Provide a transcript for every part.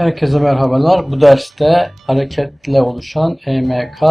Herkese merhabalar. Bu derste hareketle oluşan EMK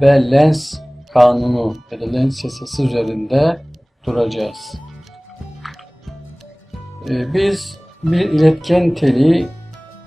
ve lens kanunu ya da lens yasası üzerinde duracağız. Ee, Biz bir iletken teli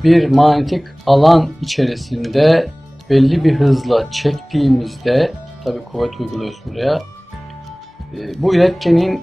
bir manyetik alan içerisinde belli bir hızla çektiğimizde tabi kuvvet uyguluyoruz buraya. Ee, Bu iletkenin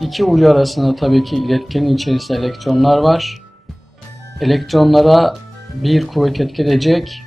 iki ucu arasında tabii ki iletkenin içerisinde elektronlar var elektronlara bir kuvvet etki edecek.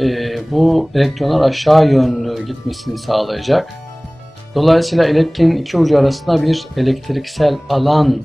Ee, bu elektronlar aşağı yönlü gitmesini sağlayacak. Dolayısıyla iletkenin iki ucu arasında bir elektriksel alan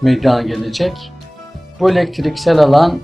meydana gelecek. Bu elektriksel alan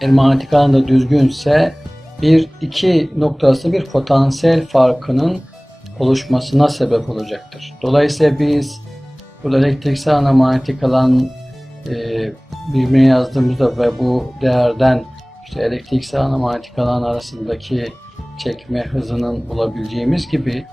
eğer manyetik alanda düzgünse bir iki noktası bir potansiyel farkının oluşmasına sebep olacaktır. Dolayısıyla biz burada elektriksel alan manyetik alan e, birbirine yazdığımızda ve bu değerden işte elektriksel alan manyetik alan arasındaki çekme hızının bulabileceğimiz gibi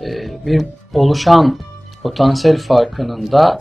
e, bir oluşan potansiyel farkının da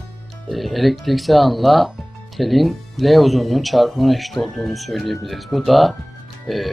e, elektriksel alanla telin L uzunluğu çarpımına eşit olduğunu söyleyebiliriz. Bu da e,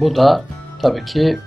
bu da tabii ki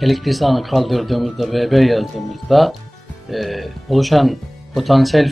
elektriksel alanı kaldırdığımızda VB yazdığımızda e, oluşan potansiyel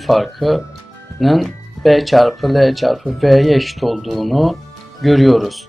farkının B çarpı L çarpı V'ye eşit olduğunu görüyoruz.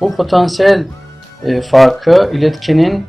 Bu potansiyel e, farkı iletkenin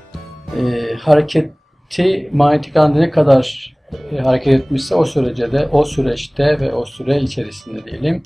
e, hareketi manyetik ne kadar e, hareket etmişse o sürece de o süreçte ve o süre içerisinde diyelim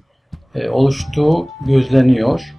e, oluştuğu gözleniyor.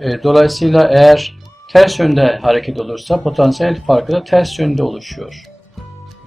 E, dolayısıyla eğer ters yönde hareket olursa potansiyel farkı da ters yönde oluşuyor.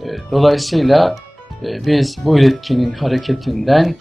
E, dolayısıyla e, biz bu iletkinin hareketinden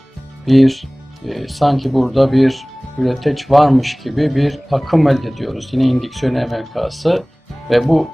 bir e, sanki burada bir üreteç varmış gibi bir akım elde ediyoruz. Yine indüksiyon EMK'sı ve bu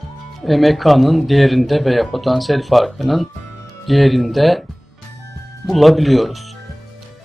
EMK'nın değerinde veya potansiyel farkının değerinde bulabiliyoruz.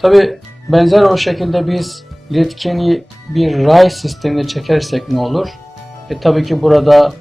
Tabi benzer o şekilde biz iletkeni bir ray sistemine çekersek ne olur? E tabii ki burada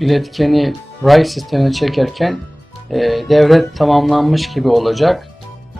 iletkeni ray sistemine çekerken e, devre tamamlanmış gibi olacak.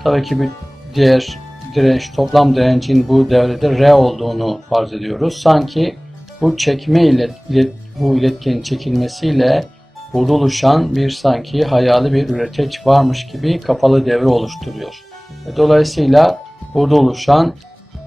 Tabii ki bir diğer direnç, toplam direncin bu devrede R olduğunu farz ediyoruz. Sanki bu çekme ile, ilet, bu iletkenin çekilmesiyle burada oluşan bir sanki hayali bir üreteç varmış gibi kapalı devre oluşturuyor. E, Dolayısıyla burada oluşan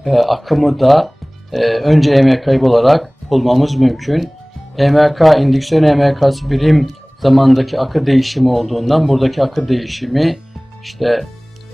e, akımı da e, önce EMK'yı olarak bulmamız mümkün. EMK, indüksiyon EMK'sı birim zamandaki akı değişimi olduğundan buradaki akı değişimi işte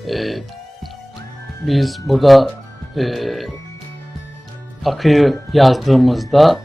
e, biz burada e, akıyı yazdığımızda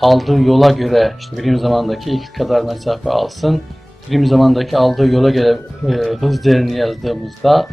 aldığı yola göre işte birim zamandaki ilk kadar mesafe alsın. Birim zamandaki aldığı yola göre e, hız değerini yazdığımızda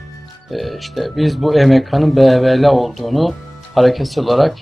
e, işte biz bu EMK'nın BVL olduğunu hareketsiz olarak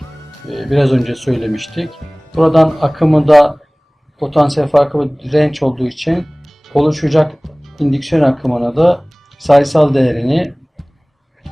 e, biraz önce söylemiştik. Buradan akımında potansiyel farkı ve direnç olduğu için oluşacak indüksiyon akımına da sayısal değerini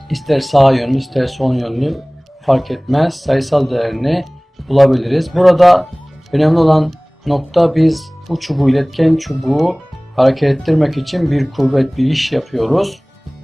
ister sağ yönlü ister sol yönlü fark etmez sayısal değerini bulabiliriz. Burada önemli olan nokta biz bu çubuğu iletken çubuğu hareket ettirmek için bir kuvvet bir iş yapıyoruz.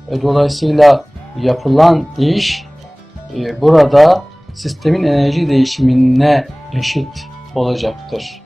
E, Dolayısıyla yapılan iş e, burada sistemin enerji değişimine eşit olacaktır.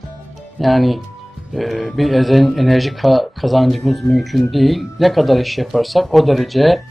Yani e, bir enerji ka- kazancımız mümkün değil. Ne kadar iş yaparsak o derece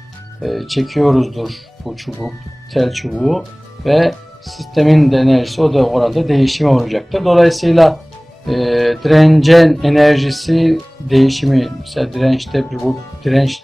e, çekiyoruzdur bu çubuk, tel çubuğu ve sistemin de enerjisi o da orada değişimi olacaktır. Dolayısıyla e, direncin enerjisi değişimi mesela dirençte bir bu direnç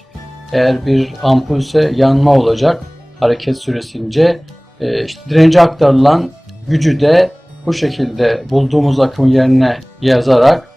eğer bir ampulse yanma olacak hareket süresince e, işte dirence aktarılan gücü de bu şekilde bulduğumuz akım yerine yazarak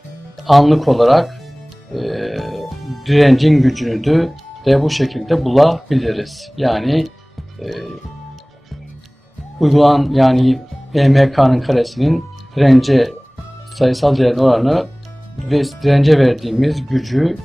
anlık olarak e, direncin gücünü de de bu şekilde bulabiliriz. Yani e, uygulanan yani EMK'nın karesinin dirence sayısal değerin oranı ve dirence verdiğimiz gücü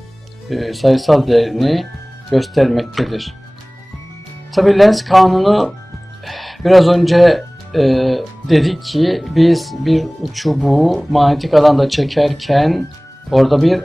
e, sayısal değerini göstermektedir. Tabi lens kanunu biraz önce e, dedik ki biz bir çubuğu manyetik alanda çekerken orada bir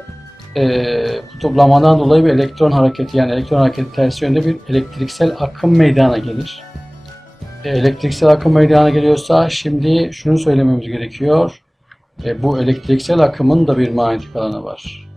e, kutuplamadan dolayı bir elektron hareketi yani elektron hareketi ters yönde bir elektriksel akım meydana gelir. elektriksel akım meydana geliyorsa şimdi şunu söylememiz gerekiyor. E, bu elektriksel akımın da bir manyetik alanı var.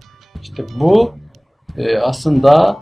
İşte bu e, aslında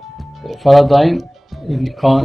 e, Faraday'ın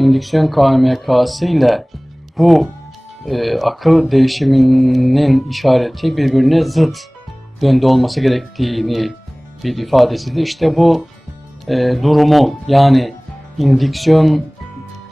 indüksiyon kanunu ile bu e, akı değişiminin işareti birbirine zıt yönde olması gerektiğini bir ifadesidir. İşte bu e, durumu yani indüksiyon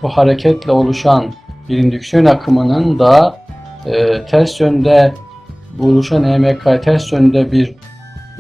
bu hareketle oluşan bir indüksiyon akımının da e, ters yönde oluşan EMK'ya ters yönde bir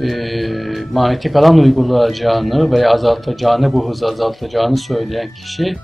e, manyetik alan uygulayacağını veya azaltacağını, bu hızı azaltacağını söyleyen kişi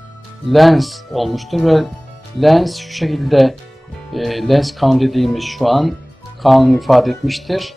Lenz olmuştur ve Lenz şu şekilde e, Lenz kanunu dediğimiz şu an kanunu ifade etmiştir.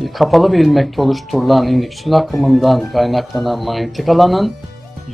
E, kapalı bir ilmekte oluşturulan indüksiyon akımından kaynaklanan manyetik alanın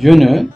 yönü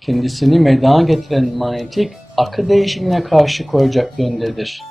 kendisini meydana getiren manyetik akı değişimine karşı koyacak yöndedir.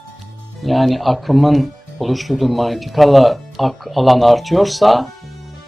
Yani akımın oluşturduğu manyetik ala- ak- alan artıyorsa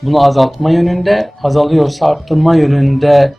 bunu azaltma yönünde, azalıyorsa arttırma yönünde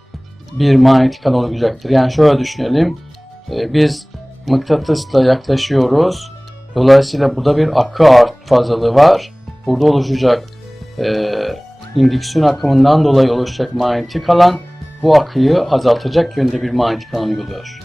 bir manyetik alan olacaktır. Yani şöyle düşünelim. Ee, Biz mıknatısla yaklaşıyoruz. Dolayısıyla burada bir akı art fazlalığı var. Burada oluşacak e, indüksiyon akımından dolayı oluşacak manyetik alan bu akıyı azaltacak yönde bir manyetik alan uyguluyor.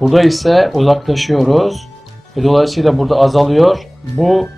Burada ise uzaklaşıyoruz. Ve dolayısıyla burada azalıyor. Bu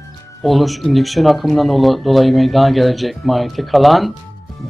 oluş indüksiyon akımından dola- dolayı meydana gelecek manyetik alan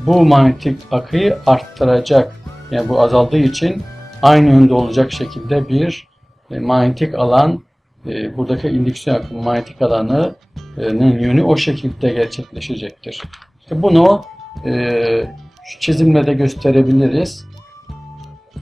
bu manyetik akıyı arttıracak. Yani bu azaldığı için aynı yönde olacak şekilde bir e, manyetik alan e, buradaki indüksiyon akımı manyetik alanının yönü o şekilde gerçekleşecektir. İşte bunu e, şu çizimle de gösterebiliriz.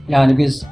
Yani biz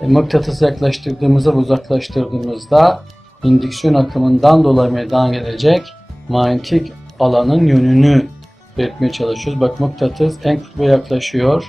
e, mıknatısı yaklaştırdığımızda uzaklaştırdığımızda indüksiyon akımından dolayı meydana gelecek manyetik alanın yönünü belirtmeye çalışıyoruz. Bak mıknatıs en kutba yaklaşıyor.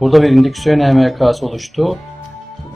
Burada bir indüksiyon EMK'sı oluştu.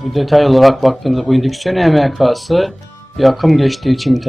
Bu detay olarak baktığımızda bu indüksiyon EMK'sı bir akım geçtiği için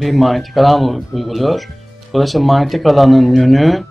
bir manyetik alan uyguluyor. Dolayısıyla manyetik alanın yönü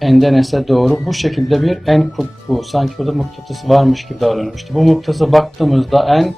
enden ese doğru bu şekilde bir en kutbu sanki burada mıknatıs varmış gibi davranıyor. İşte bu mıknatısa baktığımızda en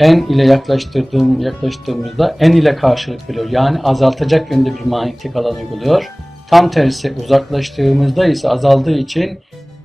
en ile yaklaştırdığım yaklaştırdığımızda en ile karşılık veriyor. Yani azaltacak yönde bir manyetik alan uyguluyor. Tam tersi uzaklaştığımızda ise azaldığı için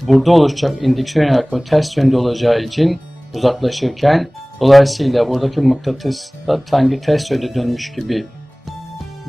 burada oluşacak indüksiyon akımı ters yönde olacağı için uzaklaşırken dolayısıyla buradaki mıknatıs da sanki ters yönde dönmüş gibi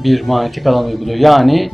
bir manyetik alan uyguluyor. Yani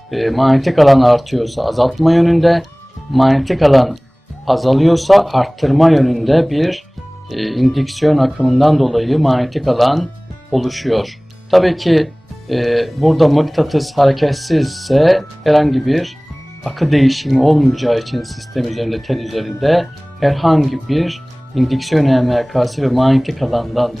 e, manyetik alan artıyorsa azaltma yönünde, manyetik alan azalıyorsa arttırma yönünde bir e, indüksiyon akımından dolayı manyetik alan oluşuyor. Tabii ki e, burada mıknatıs hareketsizse herhangi bir akı değişimi olmayacağı için sistem üzerinde, tel üzerinde herhangi bir indüksiyon EMK'sı ve manyetik alandan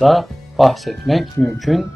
da bahsetmek mümkün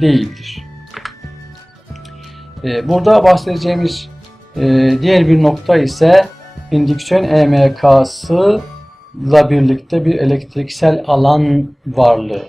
değildir. E, Burada bahsedeceğimiz e, diğer bir nokta ise indüksiyon EMK'sı ile birlikte bir elektriksel alan varlığı.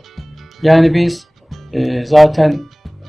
Yani biz e, zaten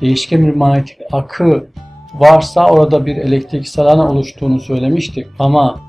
değişken bir manyetik akı varsa orada bir elektriksel alan oluştuğunu söylemiştik ama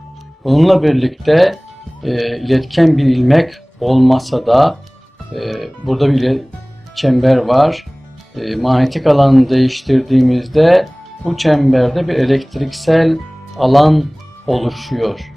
bununla birlikte e, iletken bir ilmek olmasa da e, burada bir ile- çember var. E, manyetik alanı değiştirdiğimizde bu çemberde bir elektriksel alan oluşuyor.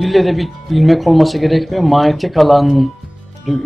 İlle de bir ilmek olması gerekmiyor. Manyetik alan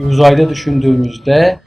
uzayda düşündüğümüzde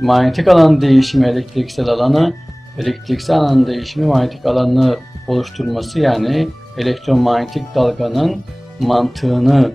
manyetik alan değişimi elektriksel alanı, elektriksel alan değişimi manyetik alanı oluşturması yani elektromanyetik dalganın mantığını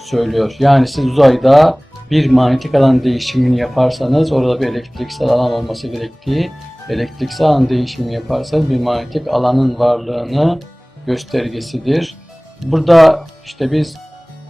söylüyor. Yani siz uzayda bir manyetik alan değişimini yaparsanız orada bir elektriksel alan olması gerektiği, elektriksel alan değişimi yaparsanız bir manyetik alanın varlığını göstergesidir. Burada işte biz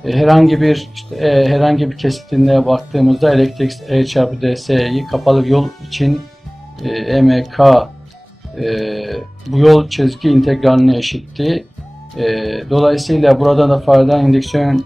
e, herhangi bir işte e, herhangi bir kesitine baktığımızda elektrik E çarpı DS'yi kapalı yol için e, EMK e, bu yol çizgi integraline eşitti. E, dolayısıyla burada da Faraday'ın indüksiyon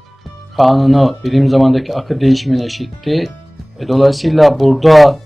kanunu birim zamandaki akı değişimine eşitti. E, dolayısıyla burada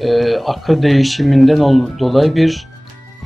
e, akı değişiminden ol- dolayı bir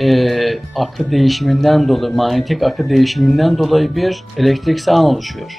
e, akı değişiminden dolayı, manyetik akı değişiminden dolayı bir elektriksel alan oluşuyor.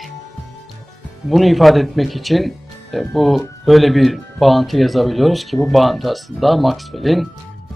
Bunu ifade etmek için E, bu böyle bir bağıntı yazabiliyoruz ki bu bağıntı aslında Maxwell'in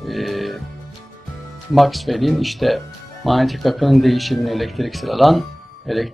e, Maxwell'in işte manyetik akının değişimini elektriksel alan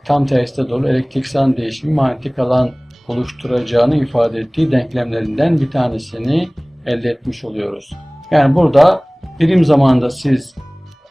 tam tersi de doğru elektriksel değişimi manyetik alan oluşturacağını ifade ettiği denklemlerinden bir tanesini elde etmiş oluyoruz. Yani burada birim zamanda siz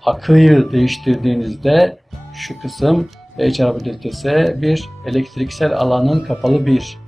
akıyı değiştirdiğinizde şu kısım E çarpı delta S bir elektriksel alanın kapalı bir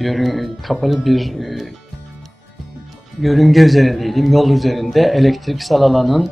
yörü- kapalı bir e, yörünge üzerinde diyelim, yol üzerinde elektriksel alanın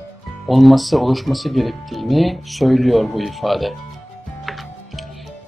olması, oluşması gerektiğini söylüyor bu ifade.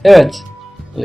Evet, e,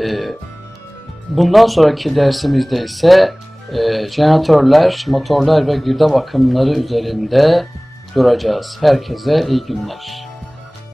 bundan sonraki dersimizde ise e, jeneratörler, motorlar ve girdap akımları üzerinde duracağız. Herkese iyi günler.